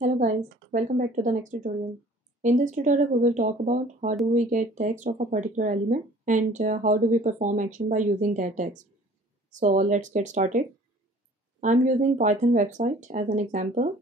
Hello guys, welcome back to the next tutorial. In this tutorial we will talk about how do we get text of a particular element and uh, how do we perform action by using that text. So let's get started. I'm using Python website as an example.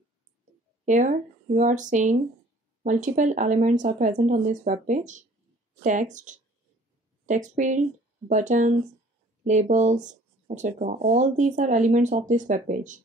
Here you are seeing multiple elements are present on this web page. Text, text field, buttons, labels, etc. All these are elements of this web page.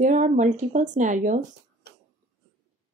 There are multiple scenarios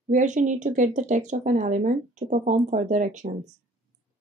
where you need to get the text of an element to perform further actions.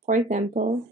For example,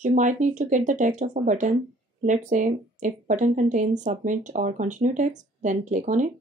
you might need to get the text of a button. Let's say if button contains submit or continue text, then click on it.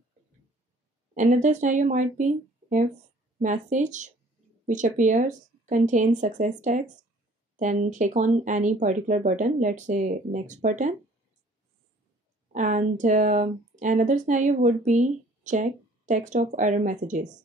Another scenario might be if message which appears contains success text, then click on any particular button, let's say next button and uh, another scenario would be check text of error messages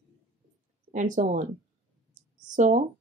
and so on. So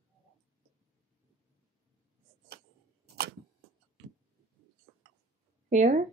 here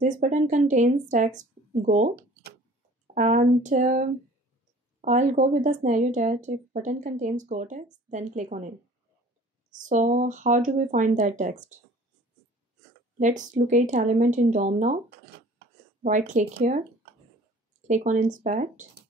this button contains text go. And uh, I'll go with the scenario that if button contains go text then click on it. So how do we find that text Let's locate element in DOM now. Right click here, click on inspect.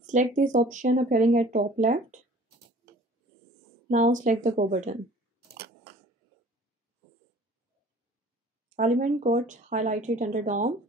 Select this option appearing at top left. Now select the go button. Element got highlighted under DOM.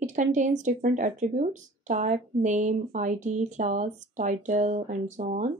It contains different attributes, type, name, ID, class, title, and so on.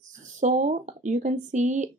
So you can see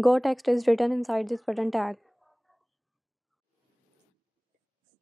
Go text is written inside this button tag.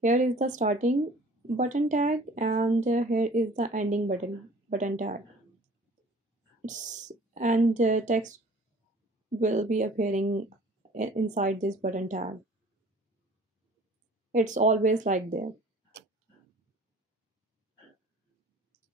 Here is the starting button tag and uh, here is the ending button button tag. And uh, text will be appearing inside this button tag. It's always like there.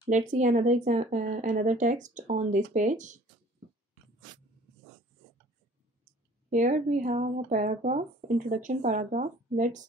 Let's see another exam uh, another text on this page. Here we have a paragraph, introduction paragraph. Let's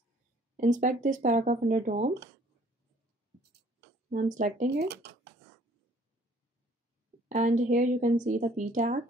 inspect this paragraph under DOM. I'm selecting it. And here you can see the p tag,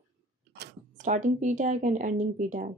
starting p tag and ending p tag.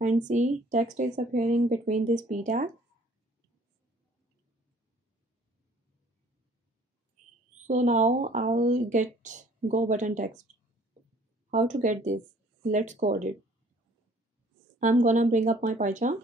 And see text is appearing between this p tag. So now I'll get go button text how to get this? Let's code it. I'm gonna bring up my pycharm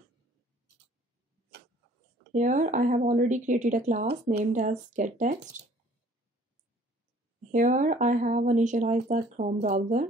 here i have already created a class named as get text here i have initialized the chrome browser.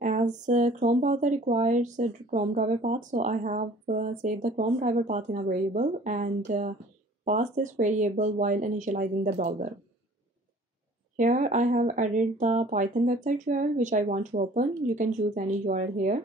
As uh, chrome browser requires a chrome driver path so i have uh, saved the chrome driver path in a variable and uh, pass this variable while initializing the browser here I have added the Python website URL which I want to open. You can choose any URL here.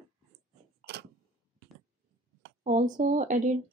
Also added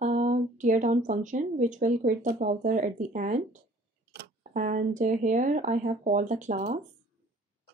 a teardown function which will quit the browser at the end. And uh, here I have called the class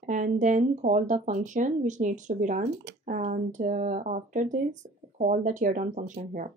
and then call the function which needs to be run and uh, after this call the teardown function here.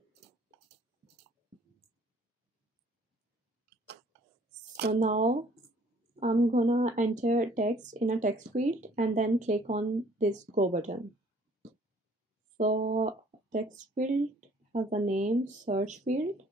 So now I'm gonna enter text in a text field and then click on this go button. So text field has a name search field.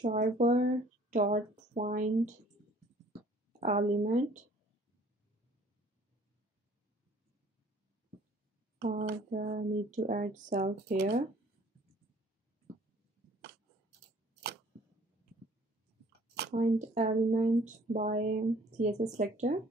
driver dot find element uh, need to add self here find element by css selector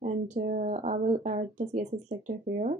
and uh, I will add the css selector here.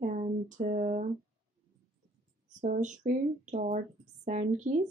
And uh, search field dot send keys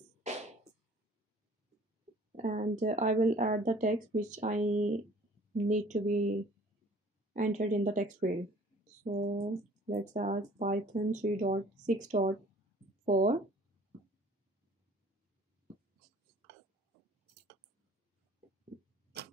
and uh, I will add the text which I need to be entered in the text field. So let's add python 3.6.4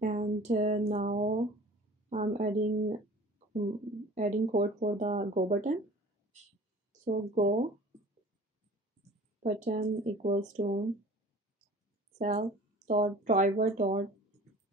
and uh, now I'm adding um, adding code for the go button. So go button equals to self dot driver dot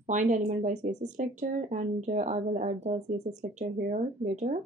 find element by css selector. And uh, I will add the css selector here later.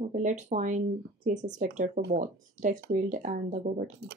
Okay let's find css selector for both text field and the go button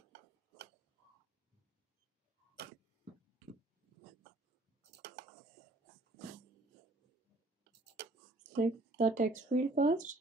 select the text field first.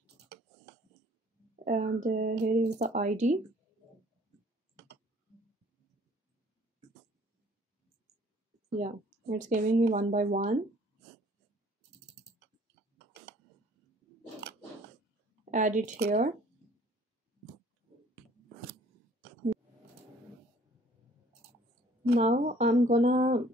And uh, here is the id yeah it's giving me one by one. Add it here. Now I'm gonna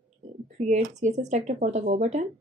create CSS selector for the go button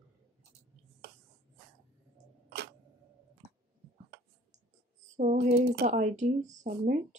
so here is the ID submit.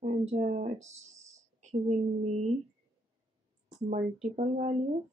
And uh, it's giving me multiple values.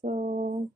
So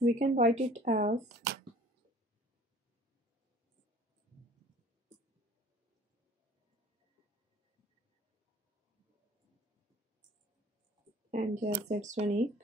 we can write it as and just unique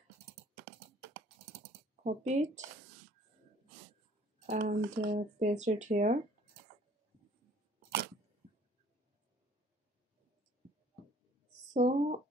copy it and uh, paste it here so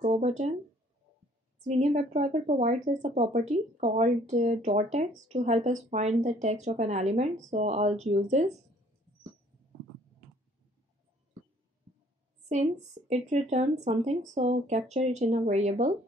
go button Selenium WebDriver provides us a property called uh, dot text to help us find the text of an element. So I'll use this. Since it returns something, so capture it in a variable.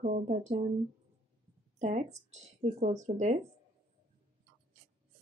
Go button text equals to this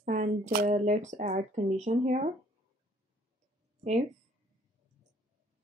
and uh, let's add condition here if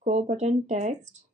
go button text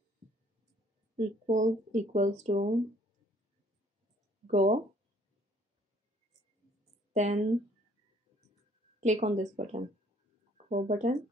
equals equals to go then click on this button. Go button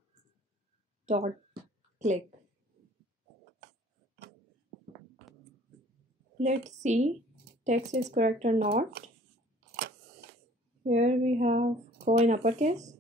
dot click. Let's see text is correct or not. Here we have go in uppercase.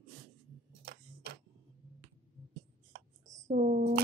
So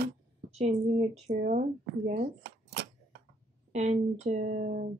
changing it here yes. And uh,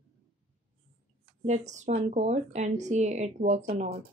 let's run code and see it works or not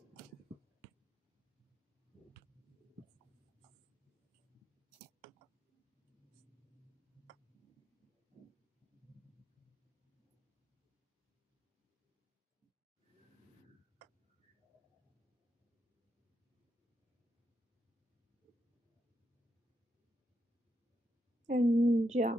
and yeah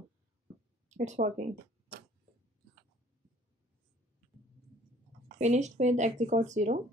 it's working. Finished with exit code 0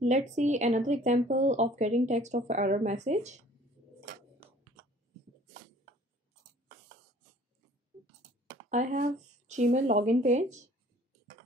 let's see another example of getting text of error message. I have Gmail login page.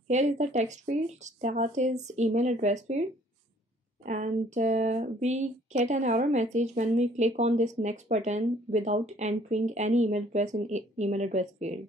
Here is the text field that is email address field and uh, we get an error message when we click on this next button without entering any email address in e email address field.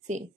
See.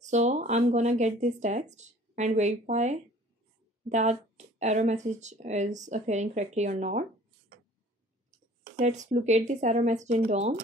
So i'm gonna get this text and verify that error message is appearing correctly or not. Let's locate this error message in DOM.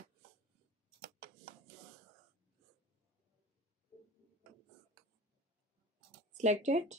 Select it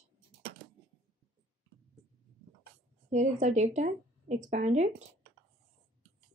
here is the div tag expand it.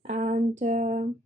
And uh,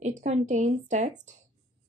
it contains text.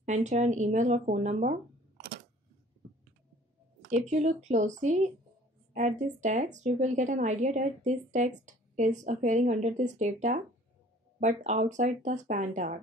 Enter an email or phone number. If you look closely at this text you will get an idea that this text is appearing under this div tag but outside the span tag.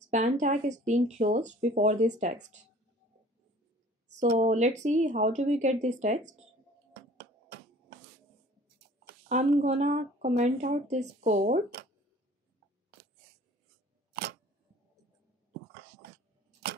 Span tag is being closed before this text. So let's see how do we get this text I'm gonna comment out this code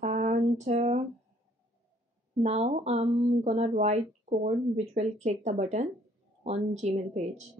and uh, now I'm gonna write code which will click the button on Gmail page.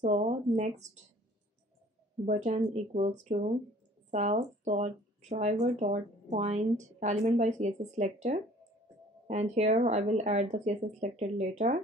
So next button equals to self dot driver dot find element by css selector. And here I will add the css selector later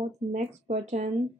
so next button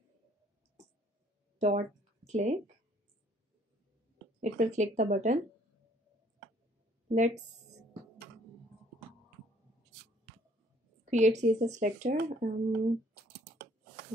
dot click. It will click the button. Let's create css selector um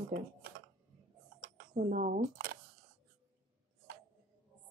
okay. So now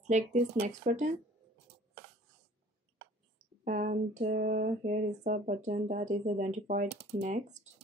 select this next button. And uh, here is the button that is identified next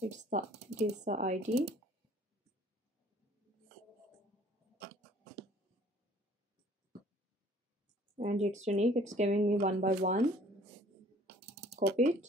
it's the it is the id and it's unique. It's giving me one by one. Copy it.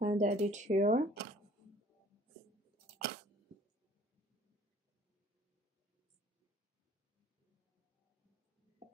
And add it here.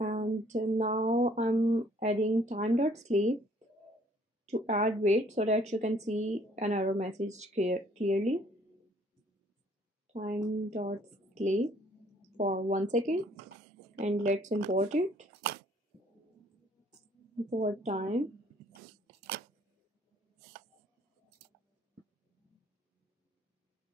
And now I'm adding time dot sleep to add wait so that you can see an error message clear clearly. Time dot sleep for one second. And let's import it. Import time.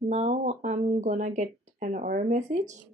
Now I'm gonna get an error message.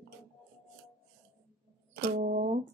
So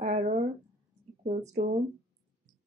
error equals to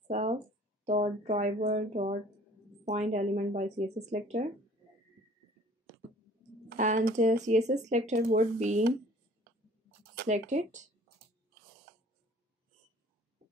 self dot driver dot find element by css selector. And uh, css selector would be selected.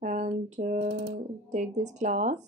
And uh, take this class.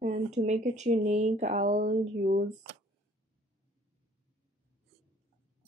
And to make it unique I'll use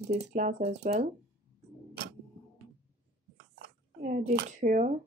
this class as well add it here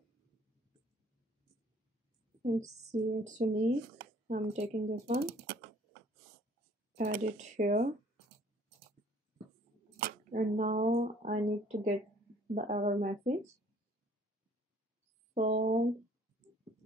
and see it's unique I'm taking this one. Add it here and now I need to get the error message. So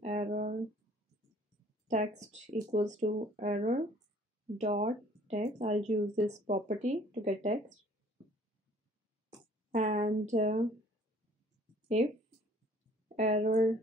error text equals to error dot text. I'll use this property to get text. And uh, if error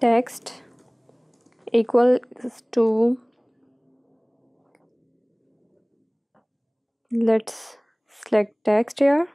text equals to let's select text here.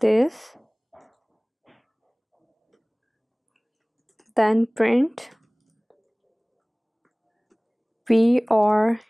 This. Then print we are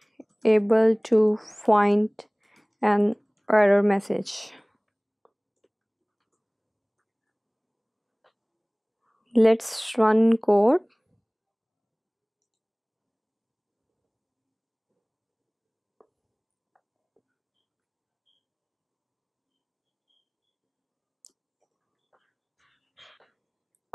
able to find an error message. Let's run code.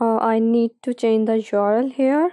Uh, I need to change the URL here.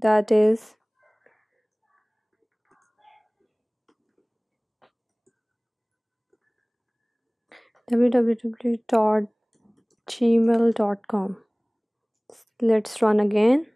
That is www.gmail.com let's run again.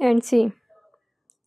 And see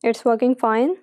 it's working fine.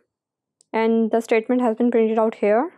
And the statement has been printed out here.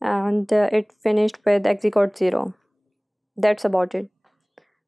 And uh, it finished with exit code 0 that's about it.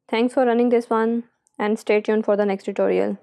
Thanks for running this one and stay tuned for the next tutorial